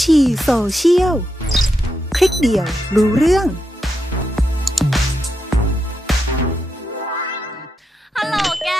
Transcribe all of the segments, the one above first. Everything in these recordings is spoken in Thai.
ชีโซเชียล คลิกเดียวรู้เรื่อง ฮัลโหลแก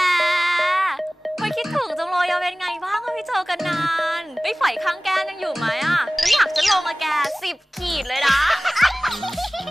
ไม่คิดถึงจังเลยอะเป็นไงบ้างอะไม่เจอกันนาน ไปฝ่ายข้างแกนยังอยู่ไหมอะน้ำหนักจะลงอะแกสิบขีดเลยนะ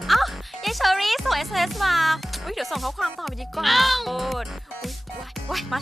เอ้ายายเชอรี่ส่ง SMS มา อุ้ยเดี๋ยวส่งข้อความต่อไปดีกว่าโอ้ยอุ้ยว้ายว้ายมา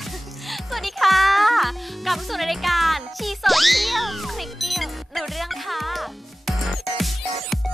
สวัสดีค่ะ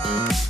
คุ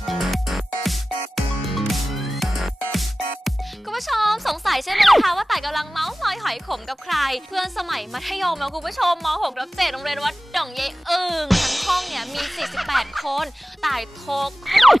มสงสัยใช่ไหมคะว่าแต่กำลังเมาส์มอยหอยขมกับใคร เพื่อนสมัยมัธยมแล้วคุณผู้ชมม .6 รับ7โรงเรียนวัดด่องเยอึงทั้งห้องเนี่ยมี 48 คนต่ายโทร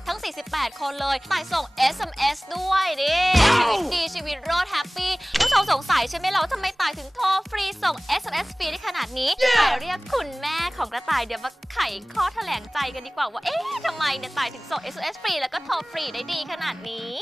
ทั้ง 48 คนเลยต่ายส่ง SMS ด้วยดิชีวิตดีชีวิตรอดแฮปปี้คุณผู้ชมสงสัยใช่ไหมเราทำไมต่ายถึงโทรฟรีส่ง SMS ฟรีได้ขนาดนี้ต่ายเรียกคุณแม่ของกระต่ายเดี๋ยวมาไขข้อแถลงใจกันดีกว่าว่าเอ๊ะทำไมเนี่ยต่ายถึงส่ง SMS ฟรีแล้วก็โทรฟรีได้ดีขนาดนี้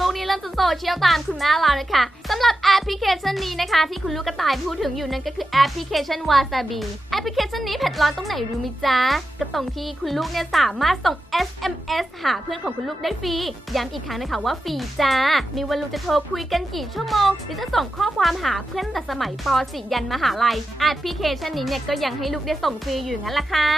ลูกนี่เริ่มจะโซเชียลตามคุณแม่เรานะคะสำหรับแอปพลิเคชันนี้นะคะ ที่คุณลูกกระต่ายพูดถึงอยู่นั่นก็คือแอปพลิเคชัน Wasabi ปพลิเคชันนี้เผ็ดร้อนตรงไหนรู้ไหมจ๊ะก็ตรงที่คุณลูกเนี่ยสามารถส่ง SMS หาเพื่อนของคุณลูกได้ฟรี ย้ำอีกครั้งนะคะว่าฟรีจ้าไม่ว่าลูกจะโทรคุยกันกี่ชั่วโมง หรือจะส่งข้อความหาเพื่อนแต่สมัยป .4 ยันมหาลัยแอปพลิเคชันนี้เนี่ยก็ยังให้ลูกได้ส่งฟรีอยู่งั้นล่ะค่ะ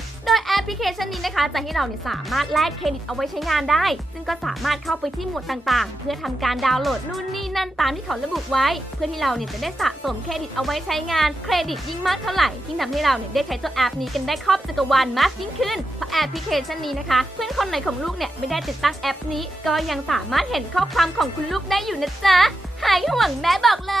โดยแอปพลิเคชันนี้นะคะจะให้เราเนี่ยสามารถแลกเครดิตเอาไว้ใช้งานได้ ซึ่งก็สามารถเข้าไปที่หมวดต่างๆ เพื่อทำการดาวน์โหลดนู่นนี่นั่นตามที่เขาระบุไว้ เพื่อที่เราเนี่ยจะได้สะสมเครดิตเอาไว้ใช้งาน เครดิตยิ่งมากเท่าไหร่ยิ่งทำให้เราเนี่ยได้ใช้เจ้าแอปนี้กันได้ครอบจักรวาลมากยิ่งขึ้น เพราะแอปพลิเคชันนี้นะคะ เพื่อนคนไหนของลูกเนี่ยไม่ได้ติดตั้งแอปนี้ ก็ยังสามารถเห็นข้อความของคุณลูกได้อยู่นะจ๊ะ หายห่วงแม่บอกเลย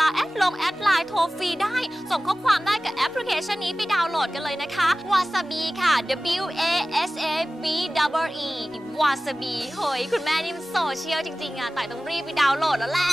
ลาแอดลงแอดไลน์โทรฟรีได้ ส่งข้อความได้กับแอปพลิเคชันนี้ไปดาวน์โหลดกันเลยนะคะวาซาบีค่ะ W A S A B W E วาซาบีเฮ้ยคุณแม่นี่มันโซเชียลจริงๆอะแต่ต้องรีบไปดาวน์โหลดแล้วแหละ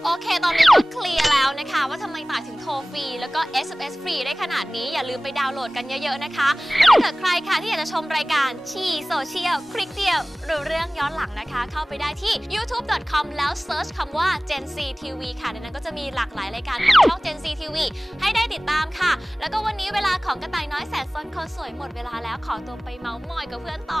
โอเค ตอนนี้ก็เคลียร์แล้วนะคะ ว่าทำไมต่ายถึงโทรฟรี แล้วก็ SMS ฟรีได้ขนาดนี้ อย่าลืมไปดาวน์โหลดกันเยอะๆนะคะถ้าเกิดใครค่ะที่อยากจะชมรายการ She So เชี่ยว คลิกเดียวรู้เรื่องย้อนหลังนะคะ เข้าไปได้ที่ youtube.com แล้ว search คำว่า Gen C TV ค่ะในนั้นก็จะมีหลากหลายรายการของช่อง Gen C TV ให้ได้ติดตามค่ะ แล้วก็วันนี้เวลาของกระต่ายน้อยแสนซนคนสวยหมดเวลาแล้วขอตัวไปเมาส์มอยกับเพื่อนต่อ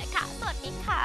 นะคะ สวัสดีค่ะ